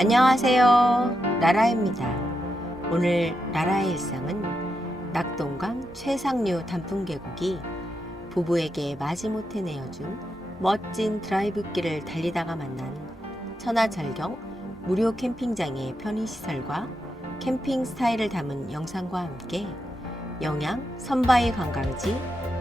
안녕하세요. 라라입니다. 오늘 라라의 일상은 낙동강 최상류 단풍 계곡이 부부에게 마지못해 내어준 멋진 드라이브길을 달리다가 만난 천하절경 무료 캠핑장의 편의시설과 캠핑 스타일을 담은 영상과 함께 영양 선바위 관광지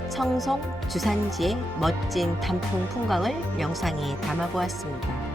청송 주산지의 멋진 단풍 풍광을 영상에 담아보았습니다.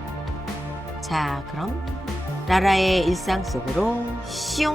자, 그럼 라라의 일상 속으로 슝!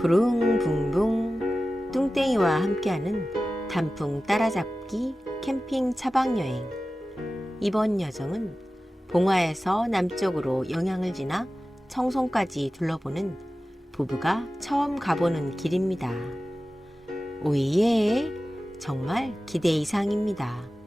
부릉붕붕 뚱땡이와 함께하는 단풍 따라잡기 캠핑 차박 여행. 이번 여정은 봉화에서 남쪽으로 영양을 지나 청송까지 둘러보는 부부가 처음 가보는 길입니다. 오예! 정말 기대 이상입니다.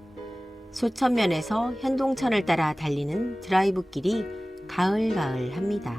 소천면에서 현동천을 따라 달리는 드라이브 길이 가을가을 합니다.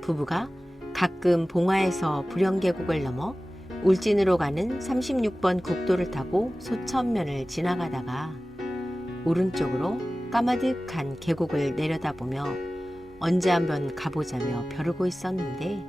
부부가 가끔 봉화에서 불영계곡을 넘어 울진으로 가는 36번 국도를 타고 소천면을 지나가다가 오른쪽으로 까마득한 계곡을 내려다보며 언제 한번 가보자며 벼르고 있었는데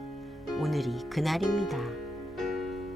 오늘이 그날입니다.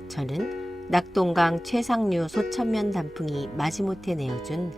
저는 낙동강 최상류 소천면 단풍이 마지못해 내어준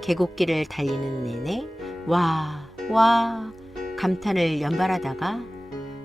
계곡길을 달리는 내내 와, 와 감탄을 연발하다가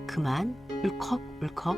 그만 울컥 울컥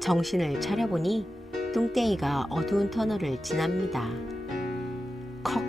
정신을 차려보니 뚱땡이가 어두운 터널을 지납니다. 컥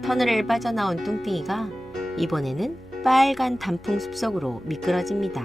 터널을 빠져나온 뚱땡이가 이번에는 빨간 단풍 숲속으로 미끄러집니다.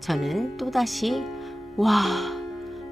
저는 또다시 와,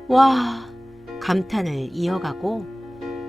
와 감탄을 이어가고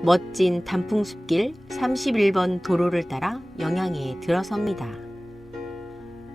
멋진 단풍 숲길 31번 도로를 따라 영양에 들어섭니다.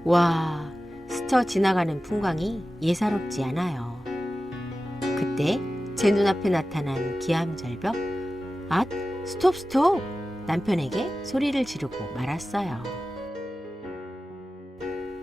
와, 스쳐 지나가는 풍광이 예사롭지 않아요. 그때 제 눈앞에 나타난 기암절벽, 앗, 스톱 스톱! 남편에게 소리를 지르고 말았어요.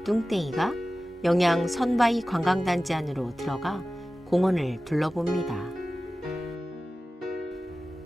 뚱땡이가 영양 선바위 관광단지 안으로 들어가 공원을 둘러봅니다.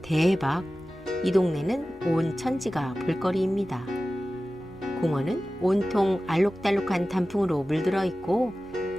대박! 이 동네는 온 천지가 볼거리입니다. 공원은 온통 알록달록한 단풍으로 물들어 있고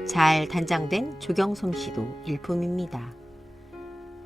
잘 단장된 조경 솜씨도 일품입니다.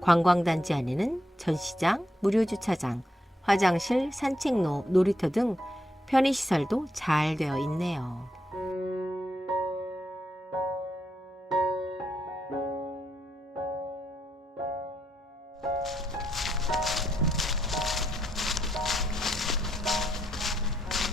관광단지 안에는 전시장, 무료 주차장, 화장실, 산책로, 놀이터 등 편의시설도 잘 되어 있네요.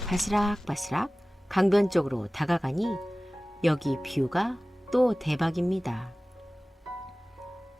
바스락바스락 강변 쪽으로 다가가니 여기 뷰가 또 대박입니다.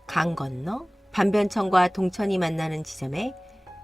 강 건너 반변천과 동천이 만나는 지점에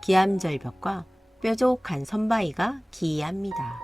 기암절벽과 뾰족한 선바위가 기이합니다.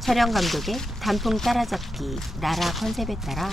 촬영 감독의 단풍 따라잡기 나라 컨셉에 따라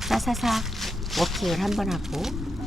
사사삭 워킹을 한번 하고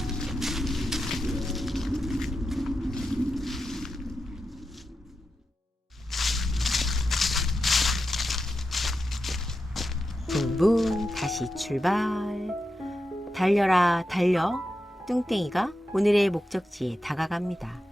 다시 출발 달려라 달려 뚱땡이가 오늘의 목적지에 다가갑니다.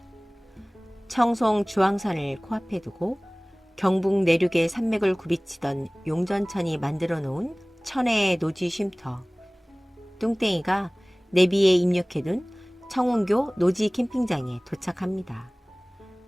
청송 주황산을 코앞에 두고 경북 내륙의 산맥을 굽이치던 용전천이 만들어 놓은 천혜의 노지 쉼터 뚱땡이가 내비에 입력해둔 청운교 노지 캠핑장에 도착합니다.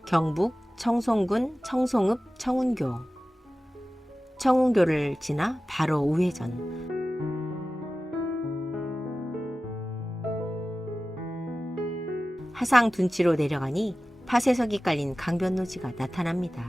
경북 청송군 청송읍 청운교 청운교를 지나 바로 우회전. 하상 둔치로 내려가니 파쇄석이 깔린 강변노지가 나타납니다.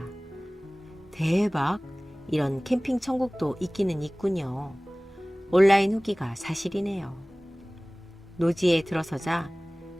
대박! 이런 캠핑 천국도 있기는 있군요. 온라인 후기가 사실이네요. 노지에 들어서자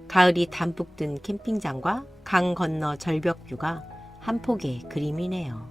가을이 담뿍 든 캠핑장과 강 건너 절벽뷰가 한 폭의 그림이네요.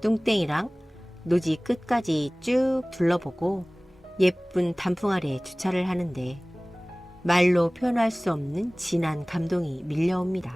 뚱땡이랑 노지 끝까지 쭉 둘러보고 예쁜 단풍 아래 주차를 하는데 말로 표현할 수 없는 진한 감동이 밀려옵니다.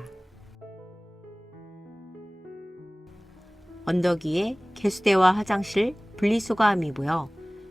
언덕 위에 개수대와 화장실, 분리수거함이 모여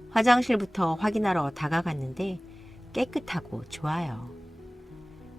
화장실부터 확인하러 다가갔는데 깨끗하고 좋아요.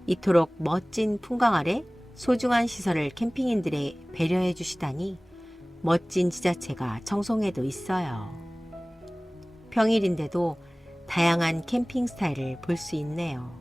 이토록 멋진 풍광 아래 소중한 시설을 캠핑인들의 배려해 주시다니 멋진 지자체가 청송에도 있어요. 평일인데도 다양한 캠핑 스타일을 볼 수 있네요.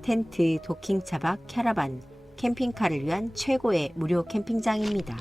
텐트, 도킹 차박, 캐러반, 캠핑카를 위한 최고의 무료 캠핑장입니다.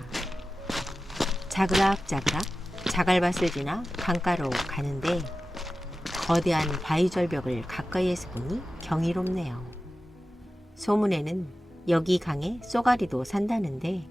자그락자그락 자갈밭을 지나 강가로 가는데 거대한 바위 절벽을 가까이에서 보니 경이롭네요. 소문에는 여기 강에 쏘가리도 산다는데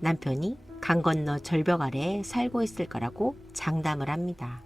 남편이 강 건너 절벽 아래에 살고 있을 거라고 장담을 합니다.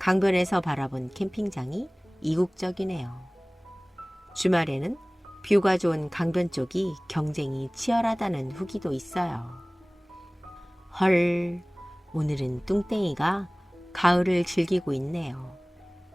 강변에서 바라본 캠핑장이 이국적이네요. 주말에는 뷰가 좋은 강변 쪽이 경쟁이 치열하다는 후기도 있어요. 헐, 오늘은 뚱땡이가 가을을 즐기고 있네요.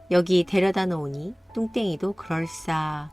여기 데려다 놓으니 뚱땡이도 그럴싸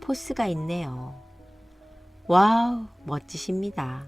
포스가 있네요. 와우, 멋지십니다.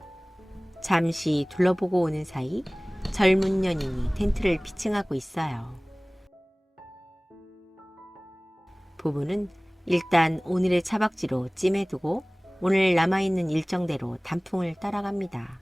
잠시 둘러보고 오는 사이 젊은 연인이 텐트를 피칭하고 있어요. 부부는 일단 오늘의 차박지로 찜해두고 오늘 남아있는 일정대로 단풍을 따라갑니다.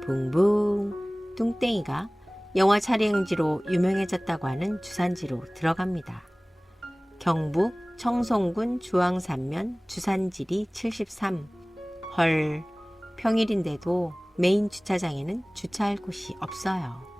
붕붕 뚱땡이가 영화 촬영지로 유명해졌다고 하는 주산지로 들어갑니다. 경북 청송군 주황산면 주산지리 73. 헐, 평일인데도 메인 주차장에는 주차할 곳이 없어요.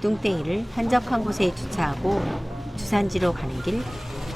뚱땡이를 한적한 곳에 주차하고 주산지로 가는 길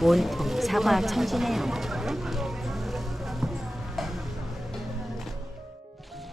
온통 사과 천지네요.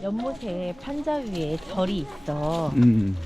연못에 판자 위에 절이 있어. 음.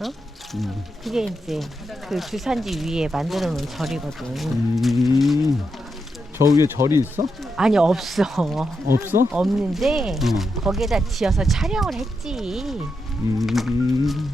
어? 음. 그게 이제 그 주산지 위에 만들어 놓은 절이거든. 음. 저 위에 절이 있어? 아니 없어. 없어? 없는데 어. 거기에다 지어서 촬영을 했지. 음.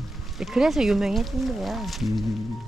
그래서 유명해진 거야. 음.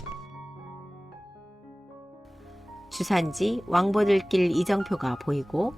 주산지 왕보들길 이정표가 보이고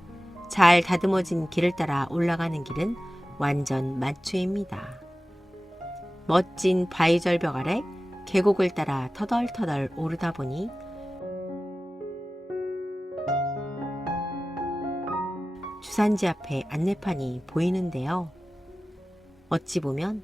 잘 다듬어진 길을 따라 올라가는 길은 완전 만추입니다. 멋진 바위 절벽 아래 계곡을 따라 터덜터덜 오르다 보니 주산지 앞에 안내판이 보이는데요. 어찌 보면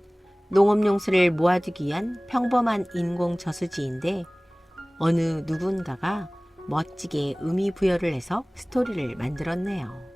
농업용수를 모아두기 위한 평범한 인공 저수지인데 어느 누군가가 멋지게 의미 부여를 해서 스토리를 만들었네요.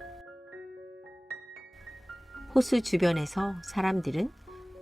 호수 주변에서 사람들은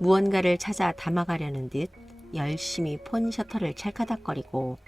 무언가를 찾아 담아가려는 듯 열심히 폰 셔터를 찰카닥거리고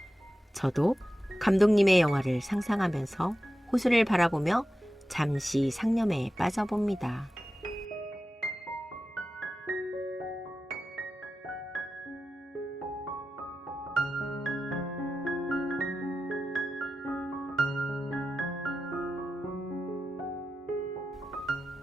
저도 감독님의 영화를 상상하면서 호수를 바라보며 잠시 상념에 빠져봅니다.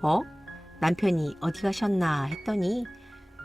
어? 남편이 어디 가셨나 했더니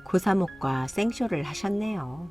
고사목과 생쇼를 하셨네요.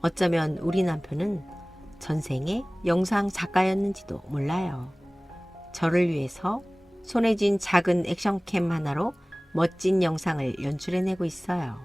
어쩌면 우리 남편은 전생에 영상 작가였는지도 몰라요. 저를 위해서 손에 쥔 작은 액션캠 하나로 멋진 영상을 연출해내고 있어요.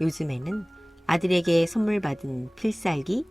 요즘에는 아들에게 선물 받은 필살기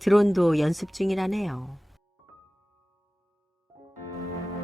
드론도 연습 중이라네요.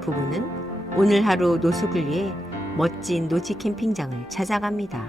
부부는 오늘 하루 노숙을 위해 멋진 노지 캠핑장을 찾아갑니다.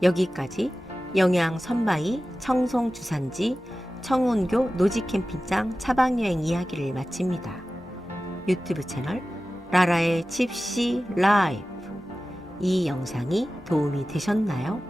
여기까지 영양 선바위 청송 주산지 청운교 노지 캠핑장 차박 여행 이야기를 마칩니다. 유튜브 채널 라라의 칩시 라이브 이 영상이 도움이 되셨나요?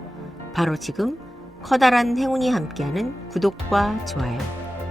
바로 지금 커다란 행운이 함께하는 구독과 좋아요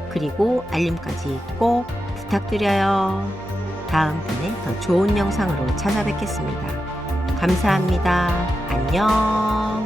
그리고 알림까지 꼭 부탁드려요. 다음번에 더 좋은 영상으로 찾아뵙겠습니다. 감사합니다. 안녕.